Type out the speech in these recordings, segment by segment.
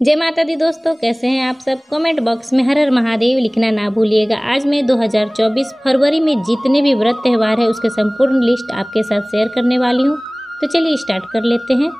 जय माता दी दोस्तों, कैसे हैं आप सब? कमेंट बॉक्स में हर हर महादेव लिखना ना भूलिएगा। आज मैं 2024 फरवरी में जितने भी व्रत त्यौहार है, उसके संपूर्ण लिस्ट आपके साथ शेयर करने वाली हूँ। तो चलिए स्टार्ट कर लेते हैं।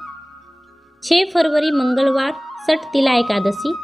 6 फरवरी मंगलवार, सठ तिला एकादशी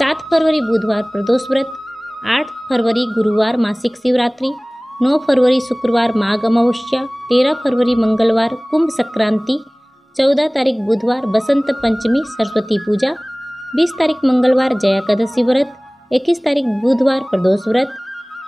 7 फरवरी बुधवार प्रदोष व्रत 8 फरवरी गुरुवार मासिक शिवरात्रि 9 फरवरी शुक्रवार माघ अमावस्या 13 फरवरी मंगलवार कुंभ संक्रांति 14 तारीख बुधवार बसंत पंचमी, सरस्वती पूजा बीस तारीख मंगलवार जया एकादशी व्रत, इक्कीस तारीख बुधवार प्रदोष व्रत,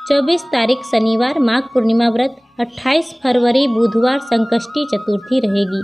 चौबीस तारीख शनिवार माघ पूर्णिमा व्रत, अट्ठाईस फरवरी बुधवार संकष्टी चतुर्थी रहेगी।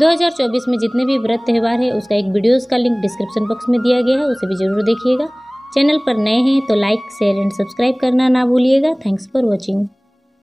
2024 में जितने भी व्रत त्यौहार है, उसका एक वीडियोस का लिंक डिस्क्रिप्शन बॉक्स में दिया गया है, उसे भी ज़रूर देखिएगा। चैनल पर नए हैं तो लाइक, शेयर एंड सब्सक्राइब करना ना भूलिएगा। Thanks for watching.